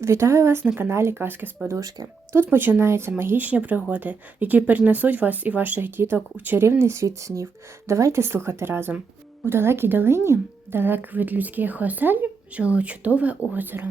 Вітаю вас на каналі Казки з Подушки. Тут починаються магічні пригоди, які перенесуть вас і ваших діток у чарівний світ снів. Давайте слухати разом. У далекій долині, далеко від людських осель, жило чудове озеро.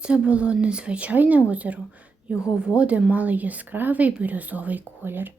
Це було незвичайне озеро, його води мали яскравий бірюзовий колір.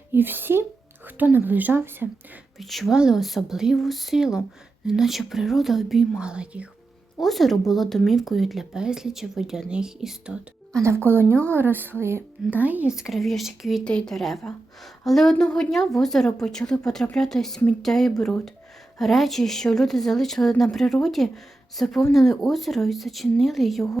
І всі, хто наближався, відчували особливу силу, неначе природа обіймала їх. Озеро було домівкою для безлічі водяних істот, а навколо нього росли найяскравіші квіти й дерева. Але одного дня в озеро почали потрапляти сміття і бруд. Речі, що люди залишили на природі, заповнили озеро і зачинили його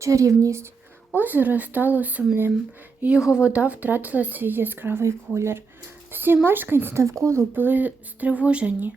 чарівність. Озеро стало сумним, і його вода втратила свій яскравий колір. Всі мешканці навколо були стривожені.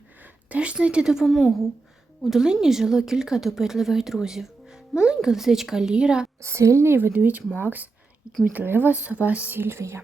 Де ж знайти допомогу? У долині жило кілька допитливих друзів. Маленька лисичка Ліра, сильний ведмідь Макс і кмітлива сова Сільвія.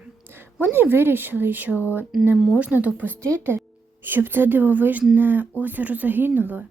Вони вирішили, що не можна допустити, щоб це дивовижне озеро загинуло.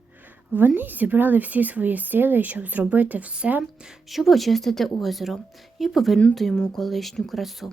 Вони зібрали всі свої сили, щоб зробити все, щоб очистити озеро і повернути йому колишню красу.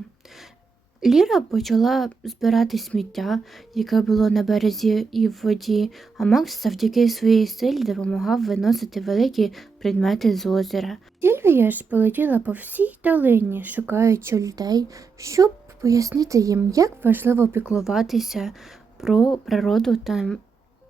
Ліра почала збирати сміття, яке було на березі і в воді, а Макс завдяки своїй силі допомагав виносити великі предмети з озера. Сільвія ж полетіла по всій долині, шукаючи людей, щоб пояснити їм, як важливо піклуватися про природу та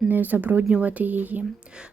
не забруднювати її.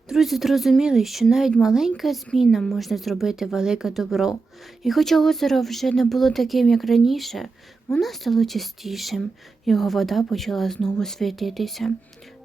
Друзі зрозуміли, що навіть маленька зміна можна зробити велике добро. І хоча озеро вже не було таким, як раніше, воно стало чистішим, його вода почала знову світитися.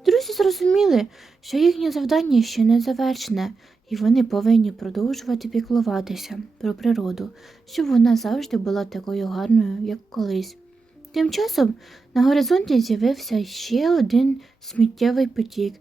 Друзі зрозуміли, що їхнє завдання ще не завершене, і вони повинні продовжувати піклуватися про природу, щоб вона завжди була такою гарною, як колись. Тим часом на горизонті з'явився ще один сміттєвий потік.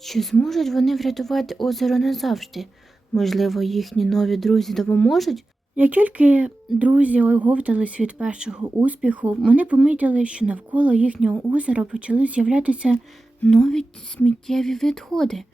Чи зможуть вони врятувати озеро назавжди? Можливо, їхні нові друзі допоможуть? Як тільки друзі оговтались від першого успіху, вони помітили, що навколо їхнього озера почали з'являтися нові сміттєві відходи.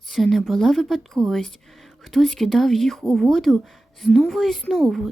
Це не була випадковість. Хтось кидав їх у воду знову і знову.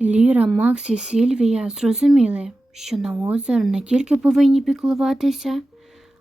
Ліра, Макс і Сільвія зрозуміли, що на озеро не тільки повинні піклуватися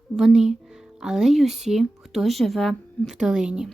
вони, але й усі, хто живе в долині.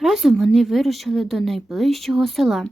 Разом вони вирушили до найближчого села.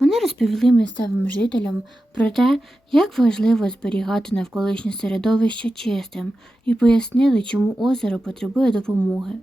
Вони розповіли місцевим жителям про те, як важливо зберігати навколишнє середовище чистим, і пояснили, чому озеро потребує допомоги.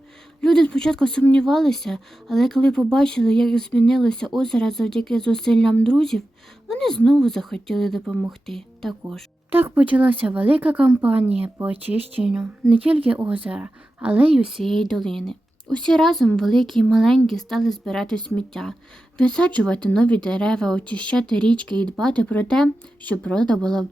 Люди спочатку сумнівалися, але коли побачили, як змінилося озеро завдяки зусиллям друзів, вони знову захотіли допомогти також. Так почалася велика кампанія по очищенню не тільки озера, але й усієї долини. Усі разом, великі і маленькі, стали збирати сміття, висаджувати нові дерева, очищати річки і дбати про те, щоб природа була в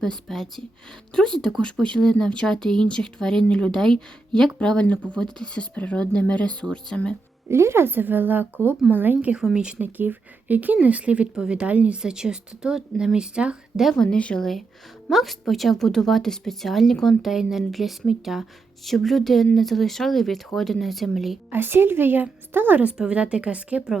безпеці. Друзі також почали навчати інших тварин і людей, як правильно поводитися з природними ресурсами. Ліра завела клуб маленьких помічників, які несли відповідальність за чистоту на місцях, де вони жили. Макс почав будувати спеціальні контейнери для сміття, щоб люди не залишали відходи на землі. А Сільвія стала розповідати казки про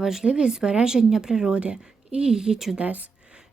важливість збереження природи і її чудес,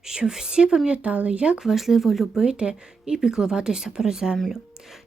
щоб всі пам'ятали, як важливо любити і піклуватися про землю.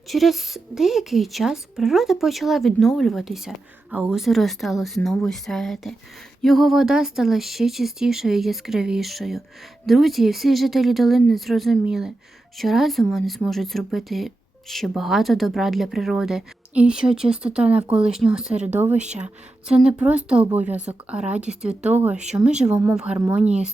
Через деякий час природа почала відновлюватися, а озеро стало знову сяяти. Його вода стала ще чистішою і яскравішою. Друзі і всі жителі долини зрозуміли, що разом вони зможуть зробити ще багато добра для природи, і що чистота навколишнього середовища це не просто обов'язок, а радість від того, що ми живемо в гармонії з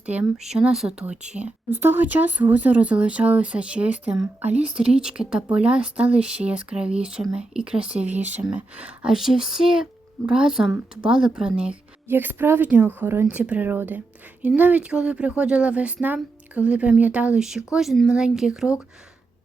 тим, що нас оточує. З того часу озеро залишалося чистим, а ліс річки та поля стали ще яскравішими і красивішими, адже всі разом дбали про них, як справжні охоронці природи. І навіть коли приходила весна, коли пам'ятали, що кожен маленький крок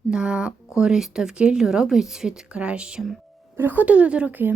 на користь довкіллю робить світ кращим. Приходили до роки,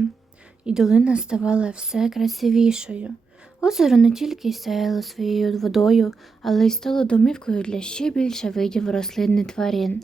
і долина ставала все красивішою. Озеро не тільки сяяло своєю водою, але й стало домівкою для ще більше видів рослин і тварин.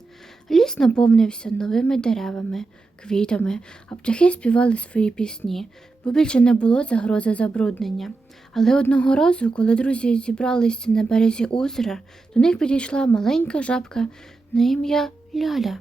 Ліс наповнився новими деревами, квітами, а птахи співали свої пісні, бо більше не було загрози забруднення. Але одного разу, коли друзі зібралися на березі озера, до них підійшла маленька жабка на ім'я Ляля.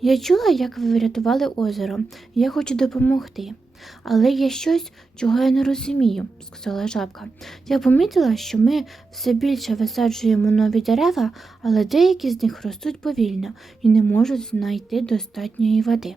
Я чула, як ви врятували озеро, я хочу допомогти. Але є щось, чого я не розумію, сказала жабка. Я помітила, що ми все більше висаджуємо нові дерева, але деякі з них ростуть повільно і не можуть знайти достатньої води.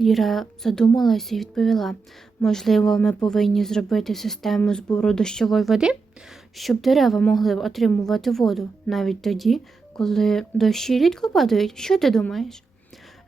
Ліра задумалася і відповіла: можливо, ми повинні зробити систему збору дощової води, щоб дерева могли отримувати воду навіть тоді, коли дощі рідко падають. Що ти думаєш?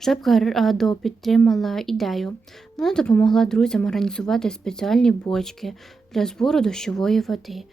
Жабка радо підтримала ідею. Вона допомогла друзям організувати спеціальні бочки для збору дощової води,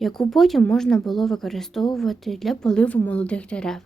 яку потім можна було використовувати для поливу молодих дерев.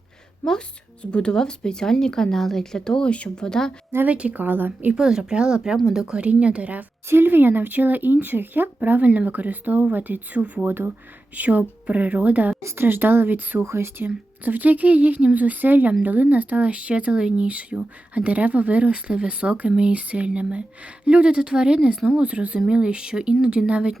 Макс збудував спеціальні канали для того, щоб вода не витікала і потрапляла прямо до коріння дерев. Сільвія навчила інших, як правильно використовувати цю воду, щоб природа не страждала від сухості. Завдяки їхнім зусиллям долина стала ще зеленішою, а дерева виросли високими і сильними. Люди та тварини знову зрозуміли, що іноді навіть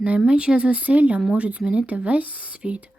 найменші зусилля можуть змінити весь світ.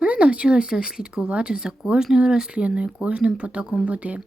Вони навчилися слідкувати за кожною рослиною, кожним потоком води,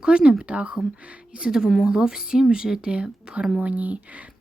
кожним птахом, і це допомогло всім жити в гармонії.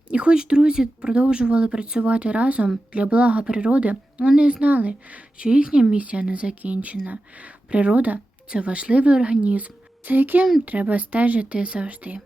І хоч друзі продовжували працювати разом для блага природи, вони знали, що їхня місія не закінчена. Природа це важливий організм, за яким треба стежити завжди.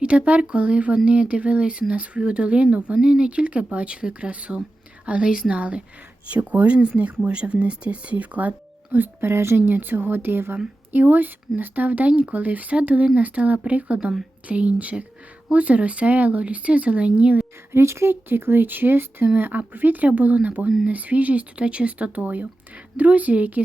І тепер, коли вони дивилися на свою долину, вони не тільки бачили красу, але й знали, що кожен з них може внести свій вклад у збереження цього дива. І ось настав день, коли вся долина стала прикладом для інших. Озеро сяяло, ліси зеленіли, річки тікли чистими, а повітря було наповнене свіжістю та чистотою. Друзі, які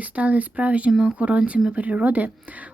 стали справжніми охоронцями природи,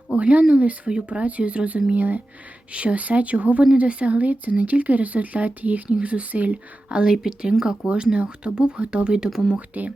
оглянули свою працю і зрозуміли, що все, чого вони досягли, це не тільки результат їхніх зусиль, але й підтримка кожного, хто був готовий допомогти.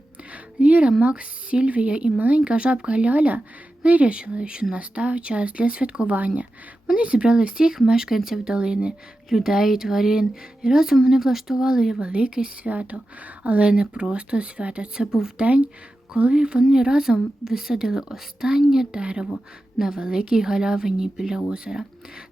Ліра, Макс, Сільвія і маленька жабка Ляля вирішили, що настав час для святкування. Вони зібрали всіх мешканців долини, людей, тварин, і разом вони влаштували велике свято, але не просто свято. Це був день, коли вони разом висадили останнє дерево на великій галявині біля озера.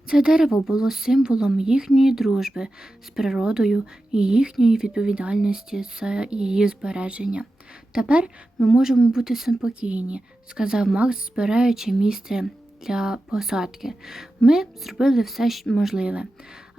Це дерево було символом їхньої дружби з природою і їхньої відповідальності за її збереження. Тепер ми можемо бути спокійні, сказав Макс, збираючи місце для посадки. Ми зробили все можливе,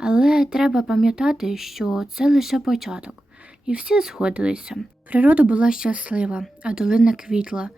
але треба пам'ятати, що це лише початок. І всі згодилися. Природа була щаслива, а долина квітла,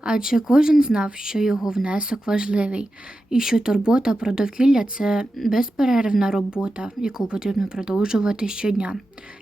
адже кожен знав, що його внесок важливий, і що турбота про довкілля це безперервна робота, яку потрібно продовжувати щодня.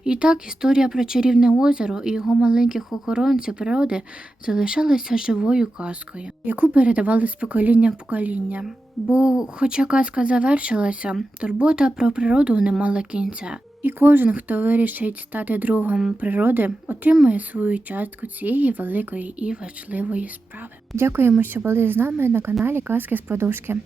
І так історія про чарівне озеро і його маленьких охоронців природи залишалася живою казкою, яку передавали з покоління в покоління. Бо, хоча казка завершилася, турбота про природу не мала кінця. І кожен, хто вирішить стати другом природи, отримує свою частку цієї великої і важливої справи. Дякуємо, що були з нами на каналі Казки з Подушки.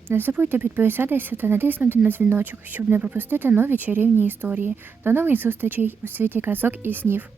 Не забудьте підписатися та натиснути на дзвіночок, щоб не пропустити нові чарівні історії. До нових зустрічей у світі казок і снів.